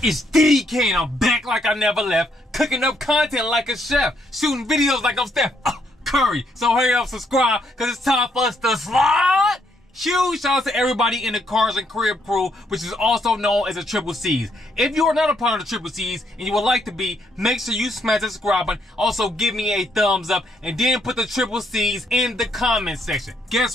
It's DK and I'm back like I never left, cooking up content like a chef, shooting videos like I'm Steph uh, Curry. So hurry up, subscribe, cause it's time for us to slide. Huge shout out to everybody in the Cars and Crib crew, which is also known as the Triple C's. If you are not a part of the Triple C's and you would like to be, make sure you smash the subscribe button. Also give me a thumbs up and then put the Triple C's in the comment section. Guess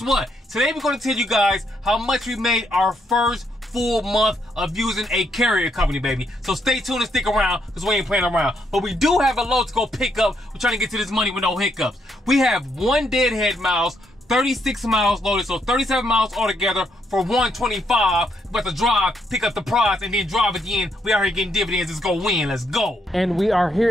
what? Today we're going to tell you guys how much we made our first full month of using a carrier company, baby. So stay tuned and stick around because we ain't playing around. But we do have a load to go pick up. We're trying to get to this money with no hiccups. We have one deadhead miles, 36 miles loaded, so 37 miles altogether for 125. But to drive, pick up the prize, and then drive again. We are here getting dividends. Let's go win. Let's go. And we are here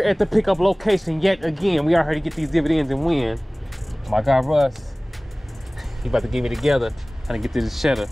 at the pickup location yet again. We are here to get these dividends and win. My guy Russ, he about to get me together. I Trying to get to the cheddar.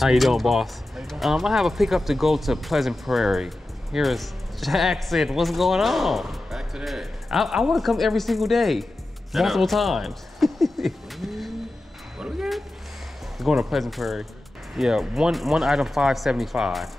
How you doing, boss? You doing? Um, I have a pickup to go to Pleasant Prairie. Here is Jackson. What's going on? Back today. I, I want to come every single day, I know. multiple times. What do we got? going to Pleasant Prairie. Yeah, one one item 575.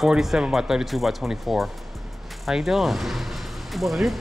47 by 32 by 24. How you doing? What are you?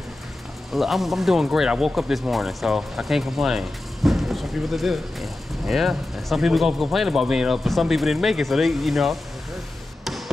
Look, I'm, I'm doing great. I woke up this morning, so I can't complain. There's some people that did it. Yeah, and some people gonna complain about being up, but some people didn't make it, so they, you know.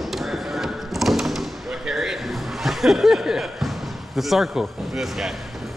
You want carry? The circle. This guy.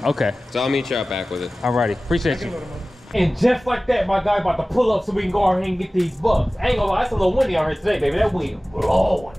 Okay. So I'll meet you out back with it. Alrighty, appreciate you. And just like that, my guy about to pull up so we can go out here and get these bucks. I ain't gonna lie, it's a little windy out here today, baby. That wind blowing.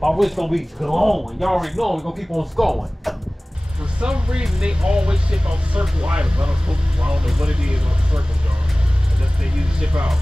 My wrist gonna be glowing. Y'all already know we're gonna keep on scoring. For some reason, they always ship out circle items. I don't, I don't know what it is on circle, y'all. Just they usually ship out.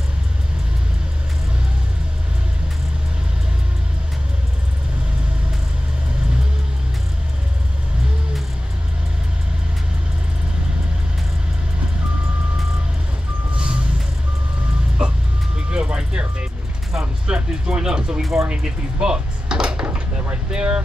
Right there, baby. Time to strap this joint up so we can go ahead and get these bucks. That right there.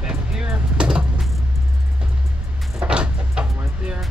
Back here. Right there.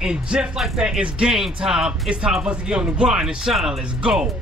And just like that, it's game time. It's time for us to get on the grind and shine. Let's go.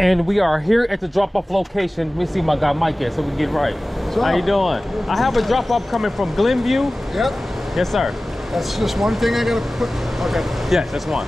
And we are here at the drop-off location. Let me see my guy Mike here so we can get right. up? How you doing? I have a drop-off coming from Glenview. Yep, Yes, sir. that's just one thing I gotta put, okay. Yes, that's one.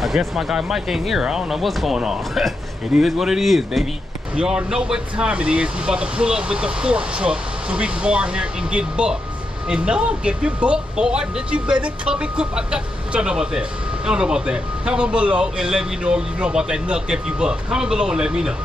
I guess my guy Mike ain't here. I don't know what's going on. it is what it is, baby. Y'all know what time it is. We about to pull up with the fork truck so we can go out here and get bucks. And now, if you buck, boy, that you better come and quick. I got, what y'all know about that? Don't know about that. Comment below and let me know you know about that nuck if you buck. Comment below and let me know.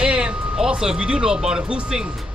And also, if you do know about it, who sings it?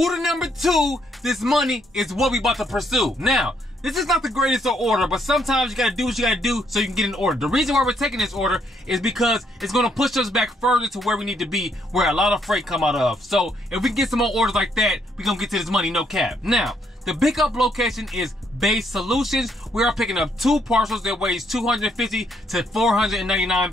Order number two, this money is what we about to pursue. Now, this is not the greatest of order, but sometimes you gotta do what you gotta do so you can get an order. The reason why we're taking this order is because it's gonna push us back further to where we need to be, where a lot of freight come out of. So if we can get some more orders like that, we gonna get to this money, no cap. Now, the pickup location is Base Solutions. We are picking up two parcels that weighs 250 to 499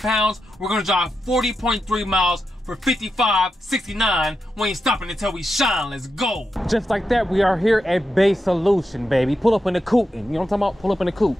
pounds. We're gonna drive 40.3 miles for 55.69. We ain't stopping until we shine. Let's go. Just like that, we are here at Bay Solution, baby. Pull up in the coupe. You know what I'm talking about? Pull up in the coupe.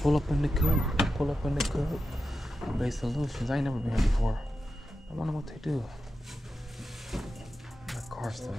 Pull up in the coupe. Pull up in the coupe. Bay Solutions. I ain't never been here before. I wonder what they do. That car stuff.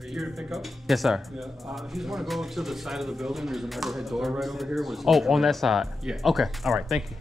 Are you here to pick up? Yes, sir. Yeah. Uh, if you just want to go to the side of the building, there's an overhead door right over here. Oh, on that side? Yeah. Okay, all right, thank you.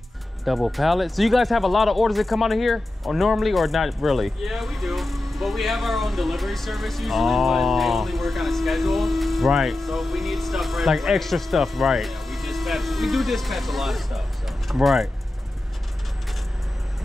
Double pallet. So you guys have a lot of orders that come out of here? Or normally or not really? Yeah, we do. But we have our own delivery service usually, but Oh. they only work on a schedule. Right. So if we need stuff right Like away, extra stuff, right. Yeah, we dispatch. We do dispatch a lot of stuff. So Right.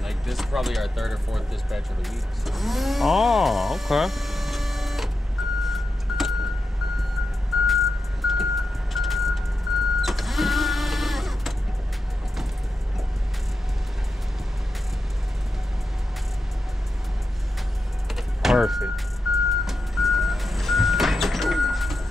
like this is probably our third or fourth dispatch of the week. So. Oh, okay.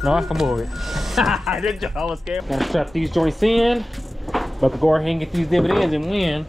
No, I can move it. I did I was scared. Gotta strap these joints in. About to go ahead and get these dividends and win.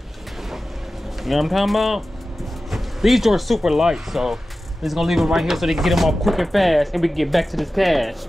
You know what I'm talking about? These doors super light, so we're just gonna leave them right here so they can get them off quick and fast, and we can get back to this cash.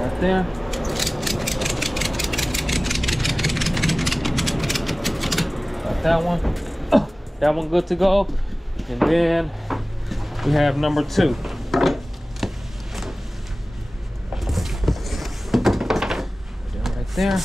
Right there. Got that one. That one good to go. And then we have number two. Right there.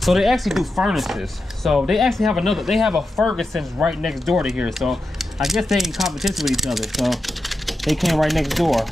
So they actually do furnaces. So they actually have another, they have a Ferguson's right next door to here. So I guess they in competition with each other. So they came right next door.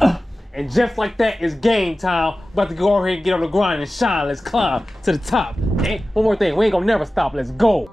And just like that, it's game time. About to go over here and get on the grind and shine. Let's climb to the top. Hey, one more thing, we ain't gonna never stop. Let's go.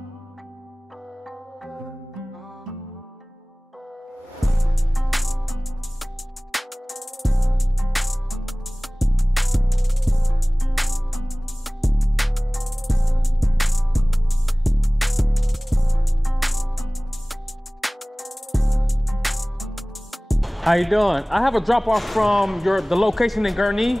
How you doing? I have a drop off from your the location in Gurnee.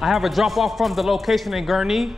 I have a drop off from the location in Gurnee.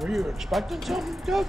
Were you expecting something, Doug?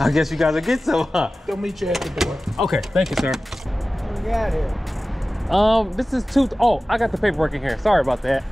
I guess you guys will get some. Huh? They'll meet you at the door. Okay, thank you, sir. What we got here? Um, this is two. Oh, I got the paperwork in here. Sorry about that.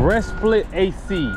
Rest split AC.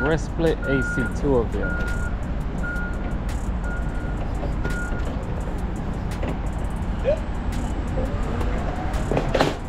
Rest split AC, two of them.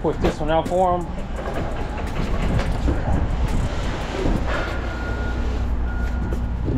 Put this one out for him.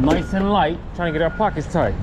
Nice and light, trying to get our pockets tight.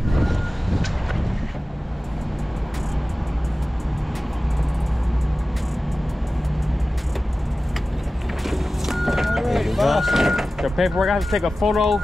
Alrighty. The paperwork, I have to take a photo.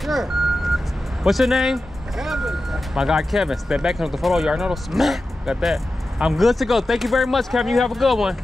Sure. What's your name? Kevin. My guy Kevin. Step back and the photo. You already know the smack. Got that. I'm good to go. Thank you very much, Kevin. You have a good one.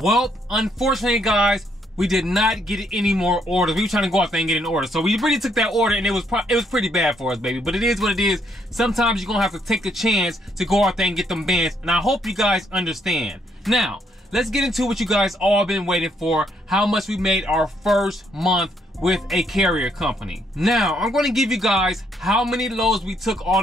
Well, unfortunately, guys, we did not get any more orders. We were trying to go out there and get an order. So we really took that order and it was it was pretty bad for us, baby. But it is what it is. Sometimes you're gonna have to take the chance to go out there and get them bands. And I hope you guys understand. Now, let's get into what you guys all been waiting for. How much we made our first month with a carrier company. Now, I'm gonna give you guys how many loads we took all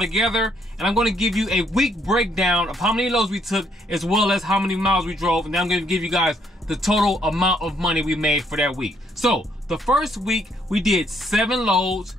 together, and I'm gonna give you a week breakdown of how many loads we took, as well as how many miles we drove, and then I'm gonna give you guys the total amount of money we made for that week. So, the first week, we did seven loads,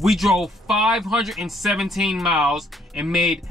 we drove 517 miles and made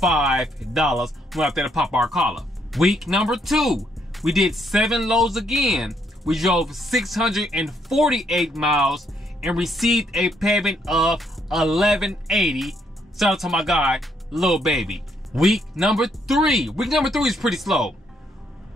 $1,185. We're out there to pop our collar. Week number two, we did seven loads again. We drove 648 miles and received a payment of 1180. Shout out to my guy, Lil Baby. Week number three. Week number three is pretty slow.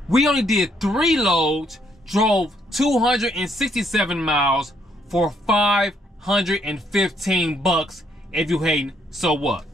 We only did three loads, drove 267 miles for 515 bucks. If you hating, so what?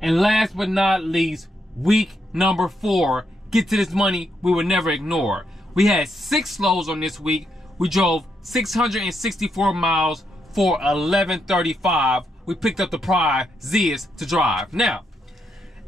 And last but not least, week number four. Get to this money we will never ignore. We had six slows on this week. We drove 664 miles for 1135. We picked up the prize Zias to drive. Now,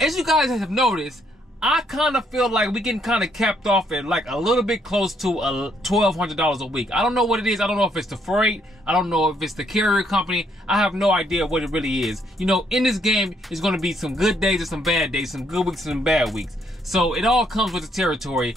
as you guys have noticed, I kind of feel like we getting kind of capped off at like a little bit close to a $1,200 a week. I don't know what it is. I don't know if it's the freight. I don't know if it's the carrier company. I have no idea what it really is. You know, in this game, it's going to be some good days and some bad days, some good weeks and some bad weeks. So it all comes with the territory.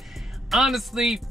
Honestly,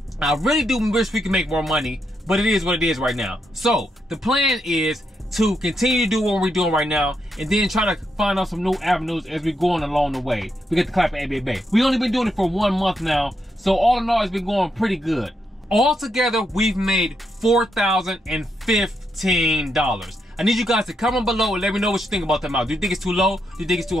I really do wish we could make more money, but it is what it is right now. So the plan is to continue to do what we're doing right now and then try to find out some new avenues as we're going along the way. We get the clap at ABA. We only been doing it for one month now, so all in all, it's been going pretty good. Altogether, we've made $4,015. I need you guys to comment below and let me know what you think about that amount. Do you think it's too low? Do you think it's too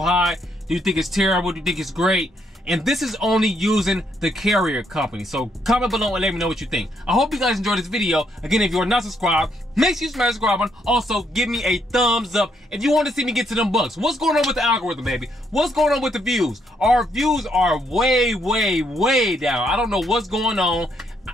high? Do you think it's terrible? Do you think it's great? And this is only using the carrier company. So comment below and let me know what you think. I hope you guys enjoyed this video. Again, if you're not subscribed, make sure you smash the subscribe button. Also, give me a thumbs up if you want to see me get to them bucks. What's going on with the algorithm, baby? What's going on with the views? Our views are way, way, way down. I don't know what's going on.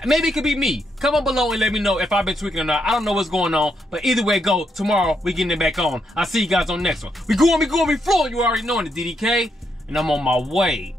Maybe it could be me. Comment below and let me know if I've been tweaking or not. I don't know what's going on, but either way go, tomorrow we getting it back on. I'll see you guys on the next one. We going, we going, we flowing. You already know in the DDK, and I'm on my way.